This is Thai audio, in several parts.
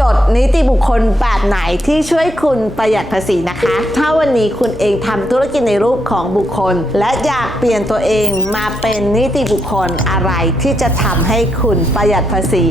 จดนิติบุคคลแบบไหนที่ช่วยคุณประหยัดภาษีนะคะ ถ้าวันนี้คุณเองทำธุรกิจในรูปของบุคคล และอยากเปลี่ยนตัวเองมาเป็นนิติบุคคลอะไรที่จะทำให้คุณประหยัดภาษี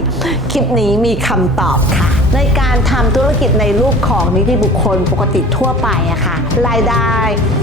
คลิปนี้มีคำตอบค่ะ ในการทำธุรกิจในรูปของนิติบุคคลปกติทั่วไปอะค่ะ รายได้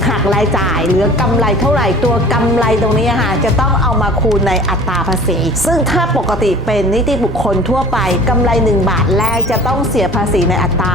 หักรายจ่ายเหลือกำไรเท่าไหร่ตัวกำไรตรงนี้อะค่ะจะต้องเอามาคูณในอัตราภาษี ซึ่งถ้าปกติเป็นนิติบุคคลทั่วไปกำไร 1 บาทแรกจะต้องเสียภาษีในอัตรา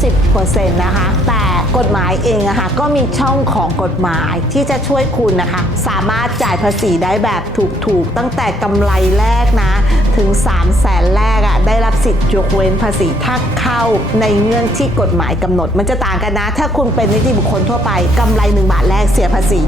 20%นะคะ แต่กฎหมายเองนะคะก็มีช่องของกฎหมายที่จะช่วยคุณนะคะ สามารถจ่ายภาษีได้แบบถูกๆ ตั้งแต่กำไรแรกนะ ถึง 3 0 0แสนแรกอะได้รับสิทธิ์ยกเว้นภาษีถ้าเข้าในเงื่อนที่กฎหมายกำหนด มันจะต่างกันนะ ถ้าคุณเป็นนิติบุคคลทั่วไปกำไร 1 บาทแรกเสียภาษี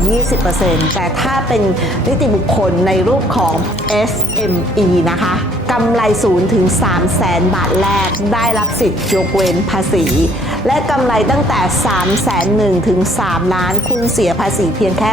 20%แต่ถ้าเป็นนิติบุคคลในรูปของ SME นะคะกำไร0ถึง3แสนบาทแรก ได้รับสิทธิ์ยกเว้นภาษี และกำไรตั้งแต่3แสน1ถึง3ล้าน คุณเสียภาษีเพียงแค่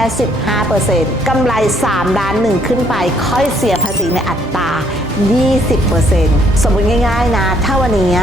15%กำไร 3 ล้าน 1 ขึ้นไป ค่อยเสียภาษีในอัตรา 20%สมมติง่าย ๆ นะ ถ้าวันนี้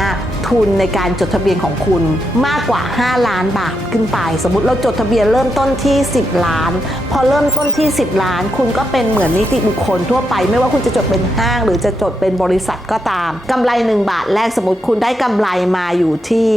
ทุนในการจดทะเบียนของคุณมากกว่า 5 ล้านบาทขึ้นไป สมมติเราจดทะเบียนเริ่มต้นที่ 10 ล้าน พอเริ่มต้นที่ 10 ล้าน คุณก็เป็นเหมือนนิติบุคคลทั่วไป ไม่ว่าคุณจะจดเป็นห้าง หรือจะจดเป็นบริษัทก็ตามกำไร 1 บาทแรกสมมติคุณได้กำไรมาอยู่ที่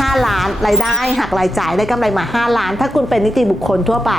5 ล้านรายได้หักรายจ่ายได้กำไรมา 5 ล้าน ถ้าคุณเป็นนิติบุคคลทั่วไป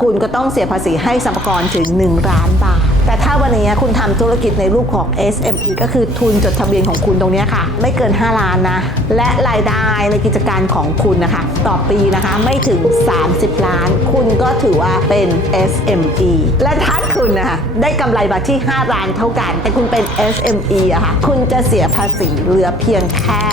คุณก็ต้องเสียภาษีให้สรรพากรถึง 1 ล้านบาท แต่ถ้าวันนี้คุณทำธุรกิจในรูปของ SME ก็คือทุนจดทะเบียนของคุณตรงนี้ค่ะ ไม่เกิน 5 ล้านนะ และรายได้ในกิจการของคุณนะคะ ต่อปีนะคะไม่ถึง 30 ล้าน คุณก็ถือว่าเป็น SME และถ้าคุณนะคะได้กำไรมาที่ 5 ล้านเท่ากัน แต่คุณเป็น SME อะค่ะคุณจะเสียภาษีเหลือเพียงแค่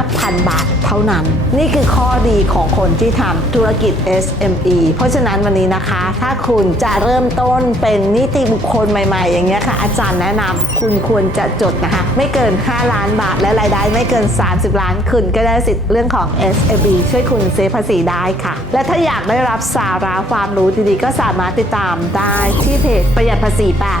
85,000บาทเท่านั้น นี่คือข้อดีของคนที่ทำธุรกิจ SME เพราะฉะนั้นวันนี้นะคะ ถ้าคุณจะเริ่มต้นเป็นนิติบุคคลใหม่ ๆ อย่างเงี้ยค่ะ อาจารย์แนะนำคุณควรจะจดนะคะ ไม่เกิน 5 ล้านบาท และรายได้ไม่เกิน 30 ล้านคุณก็ได้สิทธิ์เรื่องของ SME ช่วยคุณเซฟภาษีได้ค่ะ และถ้าอยากได้รับสาระความรู้ดีๆ ก็สามารถติดตามได้ที่เพจประหยัดภาษีแบบ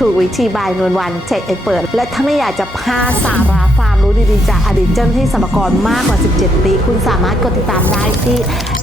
ถูกวิธีบายนวลวันเทคเอ็กเปิดและถ้าไม่อยากจะพลาดสาระความ รู้ดีๆ จากอดีตเจ้าหน้าที่สรรพากรมากกว่า 17 ปี คุณสามารถกดติดตามได้ที่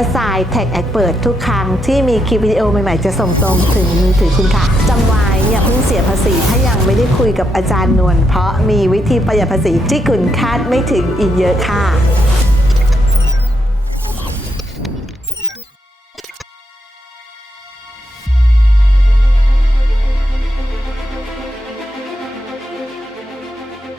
a s i Tech Expert ทุกครั้งที่มีคลิปวิดีโอใหม่ๆ จะส่งตรงถึงมือถือคุณค่ะจำไว้อย่าเพิ่งเสียภาษี ถ้ายังไม่ได้คุยกับอาจารย์นวลเพราะมีวิธีประหยัดภาษีที่คุณคาดไม่ถึงอีกเยอะค่ะ